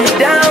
you down.